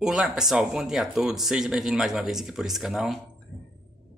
Olá pessoal, bom dia a todos, seja bem-vindo mais uma vez aqui por esse canal.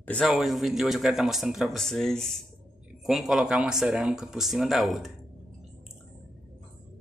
Pessoal, hoje, o vídeo de hoje eu quero estar mostrando para vocês como colocar uma cerâmica por cima da outra.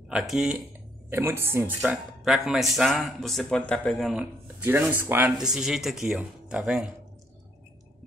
Aqui é muito simples, para começar você pode estar pegando, tirando um esquadro desse jeito aqui, ó, tá vendo?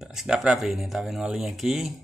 Acho que dá pra ver, né? Tá vendo uma linha aqui?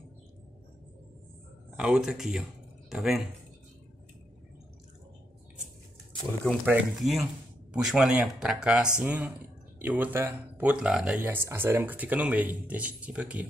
A outra aqui, ó, tá vendo? Coloquei um prego aqui, ó puxa uma linha para cá assim e outra pro outro lado. Aí a, a cerâmica fica no meio, desse tipo aqui.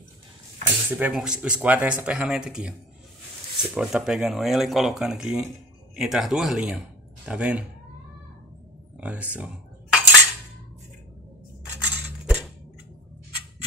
Aí você pega um, o esquadro essa ferramenta aqui, ó. Você pode estar tá pegando ela e colocando aqui entre as duas linhas, tá vendo? Olha só.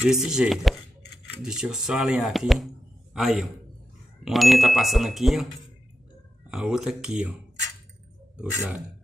Desse jeito. Deixa eu só alinhar aqui. Aí, ó. Uma linha tá passando aqui, ó. A outra aqui, ó. Do outro lado.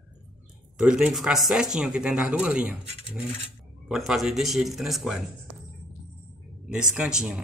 Então ele tem que ficar certinho aqui dentro das duas linhas. Tá vendo? Pode fazer desse jeito que nesse quadro. Nesse cantinho.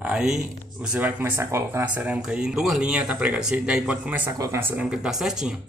Aí você vai começar a colocar na cerâmica aí. Duas linhas tá pregada. Você daí pode começar a colocar na cerâmica que tá certinho.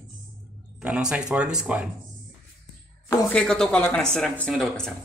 Pra não sair fora desse quadro. Por que, que eu tô colocando a cerâmica por cima da outra, pessoal?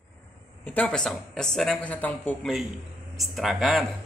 Então, pessoal, essa cerâmica já tá um pouco meio estragada.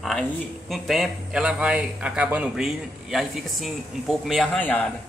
Aí, com o tempo, ela vai acabando o brilho e aí fica assim um pouco meio arranhada.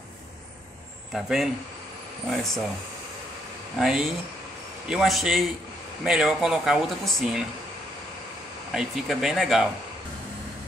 Tá vendo? Olha só. Aí eu achei melhor colocar outra por cima. Aí fica bem legal.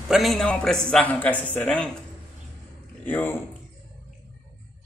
Para mim não precisar arrancar essa cerâmica, eu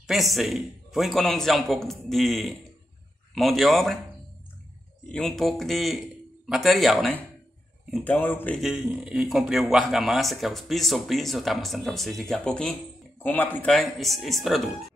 pensei, vou economizar um pouco de mão de obra e um pouco de material, né? Então eu peguei e comprei o argamassa, que é o piso ou piso, eu estar mostrando para vocês daqui a pouquinho, como aplicar esse, esse produto.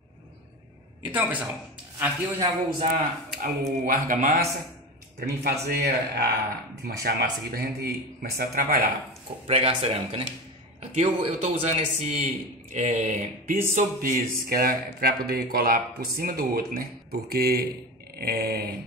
Então, pessoal, aqui eu já vou usar o argamassa para mim fazer a desmanchar a massa aqui para gente começar a trabalhar, pregar a cerâmica, né? Aqui eu estou usando esse é, piso sobre que é para poder colar por cima do outro, né? Porque é,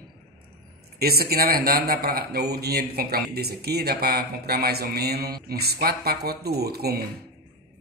esse aqui na verdade dá para o dinheiro de comprar desse aqui dá para comprar mais ou menos uns quatro pacotes do outro comum.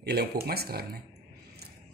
Ele é um pouco mais caro, né?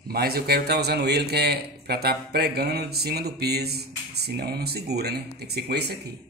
Mas eu quero estar tá usando ele que é para estar tá pregando de cima do piso, senão não segura, né? Tem que ser com esse aqui.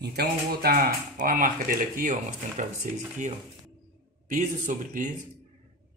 Então eu vou estar, tá, olha a marca dele aqui, ó, mostrando para vocês aqui, ó. Piso sobre piso,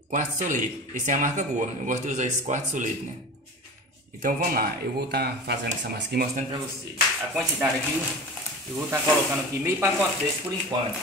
quarto solito. Essa é a marca boa, eu gosto de usar esse quarto solito, né? Então vamos lá, eu vou estar tá fazendo essa massa aqui, mostrando para vocês. A quantidade aqui, eu vou estar tá colocando aqui meio pacote desse por enquanto,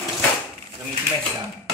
para mim começar.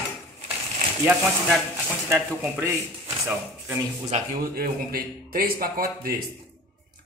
E a quantidade, a quantidade que eu comprei, pessoal, para mim usar aqui, eu, eu, comprei três pacotes desse.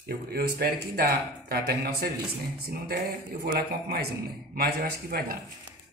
Eu, eu espero que dá para terminar o serviço, né? Se não der, eu vou lá e compro mais um, né? Mas eu acho que vai dar.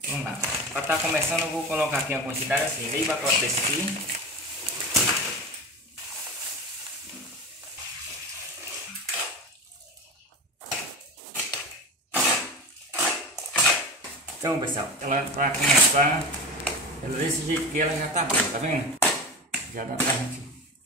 Vamos lá. Para estar tá começando, eu vou colocar aqui a quantidade assim, meio pacote desse aqui. Então, pessoal, ela para começar desse jeito que ela já tá boa, tá vendo? Já dá pra gente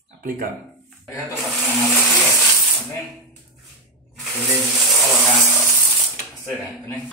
aplicar. Eu já tô passando aqui, ó, tá vendo? Poder colocar a cerâmica, né?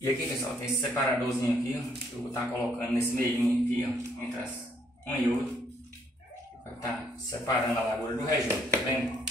E aqui pessoal, tem esse separadorzinho aqui, ó, que eu vou estar tá colocando nesse meio aqui, ó, entre as um e outro. Tá separando a largura do rejeito, tá vendo?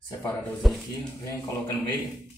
Separadorzinho aqui, vem, coloca no meio.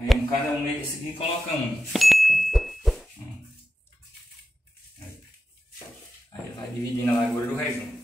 Um cada um meio desse aqui coloca um. Aí vai dividindo a largura do rejeito.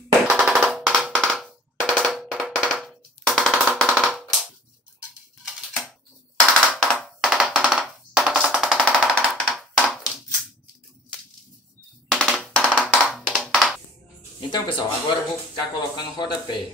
Então pessoal, agora eu vou ficar colocando rodapé.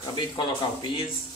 Acabei de colocar o piso.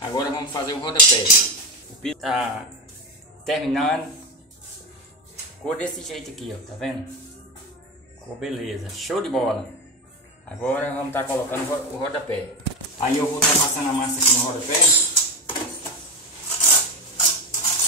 Agora vamos fazer o rodapé. O piso está terminando. Ficou desse jeito aqui, ó, tá vendo? Ficou beleza, show de bola. Agora vamos estar tá colocando o rodapé. Aí eu vou estar tá passando a massa aqui no rodapé.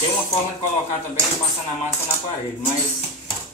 Tem uma forma de colocar também passando a massa na parede, mas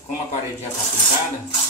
como a parede já está pintada,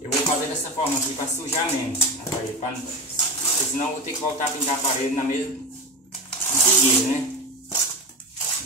eu vou fazer dessa forma aqui para sujar menos a parede, para senão eu vou ter que voltar a pintar a parede na mesma em seguida, né?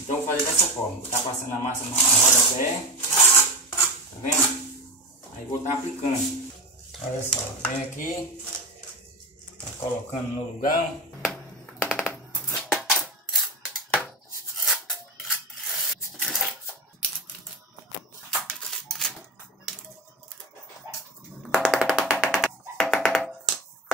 Então vou fazer dessa forma, tá passando a massa no rodapé, tá vendo? Aí vou estar tá aplicando. Olha só, vem aqui, tá colocando no lugar.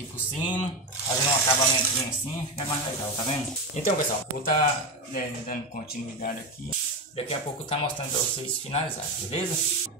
Aqui por cima, fazendo um acabamento assim, fica mais legal, tá vendo? Então pessoal, vou estar tá, né, dando continuidade aqui, daqui a pouco tá mostrando pra vocês finalizar, beleza?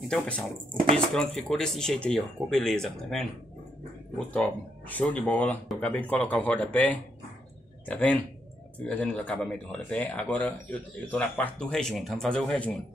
Então pessoal, o piso pronto ficou desse jeito aí, ó, ficou beleza, tá vendo? O top, show de bola, eu acabei de colocar o rodapé, tá vendo? Fui fazendo o acabamento do rodapé, agora eu, eu tô na parte do rejunto, vamos fazer o rejunto.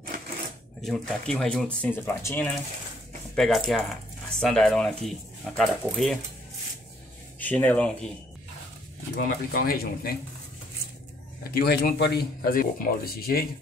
O rejunto tá aqui, o rejunto cinza platina, né? Vou pegar aqui a, a sandarona aqui a cada correia. Chinelão aqui. E vamos aplicar o rejunto, né? Aqui o rejunto pode fazer um pouco mole desse jeito.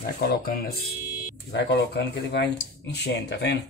Vai colocando nesse, vai colocando que ele vai enchendo, tá vendo?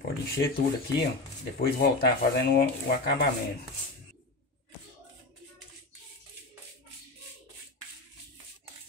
Pode encher tudo aqui, ó. Depois voltar fazendo o, o acabamento.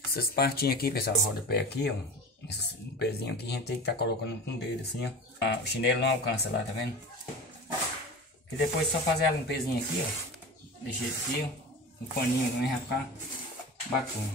Essas partinhas aqui, pessoal, do rodapé aqui, ó. Esse pezinho aqui a gente tem que estar tá colocando com o dedo assim, ó. Ah, o chinelo não alcança lá, tá vendo? E depois só fazer a limpezinha aqui, ó. Deixa aqui, ó. Um paninho também vai ficar bacana.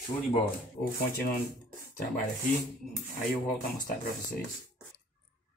Show de bola. Vou continuando o trabalho aqui. Aí eu volto a mostrar pra vocês.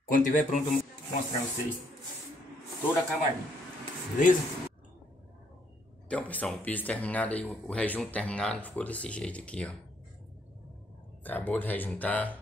Quando tiver pronto, eu vou mostrar pra vocês toda acabadinho. Beleza? Então pessoal, o piso terminado aí, o rejunto terminado ficou desse jeito aqui, ó. Acabou de rejuntar.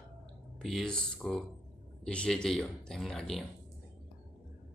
Piso ficou desse jeito aí, ó. Terminadinho.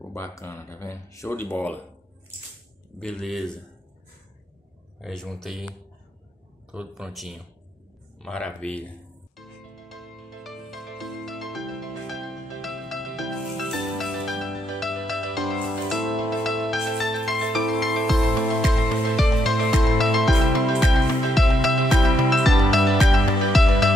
Ficou bacana, tá vendo? Show de bola. Beleza. Aí junto aí. Tudo prontinho. Maravilha.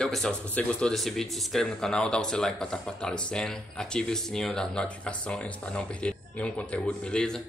Então pessoal, se você gostou desse vídeo, se inscreve no canal, dá o seu like para estar tá fortalecendo, ative o sininho das notificações para não perder nenhum conteúdo, beleza?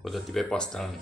Quando eu estiver postando,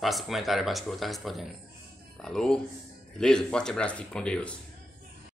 faça comentário abaixo que eu vou estar respondendo. Falou, beleza? Forte abraço, fique com Deus.